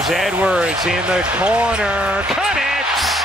Here's Edwards in the corner. Connects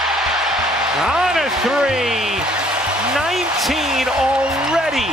on a three. 19 already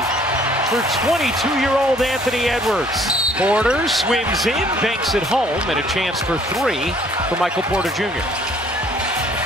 for 22-year-old Anthony Edwards. Porter swims in, banks it home, and a chance for three for Michael Porter Jr.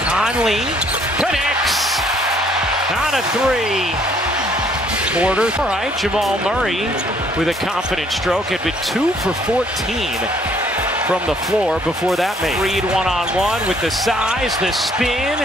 Conley connects on a three. Porter. All right, Jamal Murray with a confident stroke had been two for 14 from the floor before that made. Reid one-on-one with the size, the spin,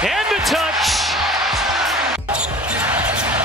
and the touch.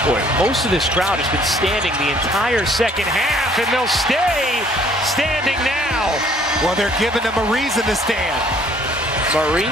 Boy, most of this crowd has been standing the entire second half, and they'll stay standing now. Well, they're giving them a reason to stand. Murray,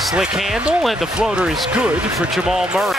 slick handle, and the floater is good for Jamal Murray.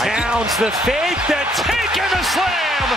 Towns the fake, the take, and the slam.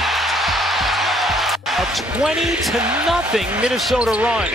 A 20 to nothing Minnesota run.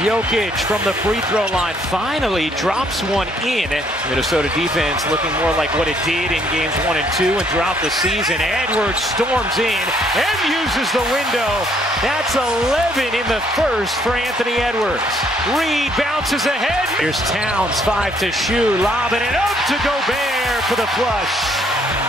Jokic from the free throw line finally drops one in. Minnesota defense looking more like what it did in games one and two and throughout the season. Edwards storms in and uses the window. That's 11 in the first for Anthony Edwards. Reid bounces ahead. Here's Towns, five to shoot, lobbing it up to Gobert for the flush.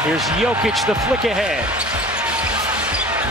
Here's Jokic, the flick ahead.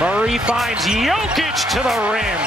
Murray finds Jokic to the rim.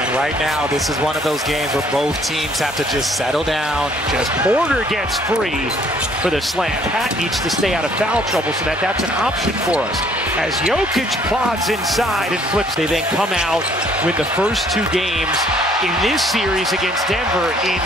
And right now, this is one of those games where both teams have to just settle down. Just Porter gets free for the slam. Pat needs to stay out of foul trouble so that that's an option for us. As Jokic plods inside and flips, they then come out with the first two games in this series against Denver in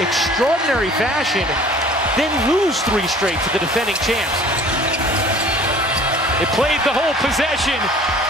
extraordinary fashion, then lose three straight to the defending champs. It played the whole possession,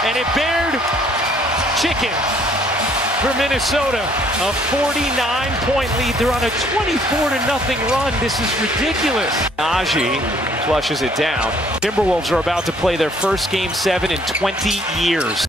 and it bared chicken for Minnesota. A 49-point lead. They're on a 24 to nothing run. This is ridiculous. Naji flushes it down. Timberwolves are about to play their first game seven in 20 years.